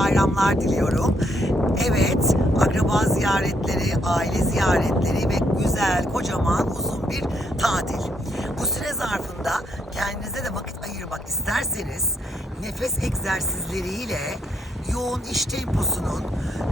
bayramlar diliyorum. Evet, akraba ziyaretleri, aile ziyaretleri ve güzel, kocaman, uzun bir tatil. Bu süre zarfında kendinize de vakit ayırmak isterseniz nefes egzersizleriyle yoğun iş temposunun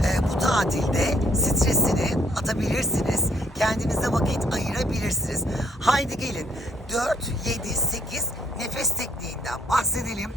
e, bu tatilde stresini atabilirsiniz. Kendinize vakit ayırabilirsiniz. Haydi gelin 4, 7, 8 nefes tekniğinden bahsedelim.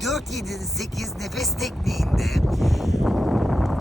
4, 7, 8 nefes tekniğinde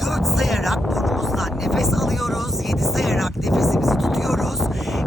4 sayarak burnumuzdan nefes alıyoruz. 7 sayarak nefesimizi tutuyoruz.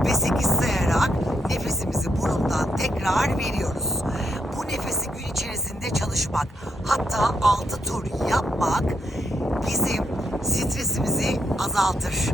Ve 8 sayarak nefesimizi burundan tekrar veriyoruz. Bu nefesi gün içerisinde çalışmak, hatta 6 tur yapmak bizim stresimizi azaltır.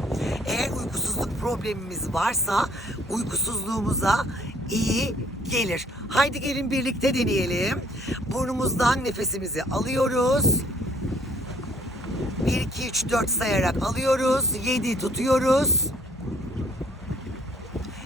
Problemimiz varsa uykusuzluğumuza iyi gelir. Haydi gelin birlikte deneyelim. Burnumuzdan nefesimizi alıyoruz. 1, 2, 3, 4 sayarak alıyoruz. 7 tutuyoruz.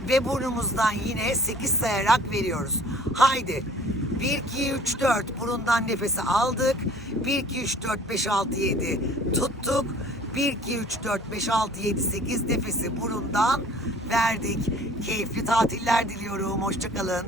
Ve burnumuzdan yine 8 sayarak veriyoruz. Haydi. 1, 2, 3, 4 burundan nefesi aldık. 1, 2, 3, 4, 5, 6, 7 tuttuk. 1, 2, 3, 4, 5, 6, 7, 8 nefesi burundan verdik. Keyifli tatiller diliyorum. Hoşçakalın.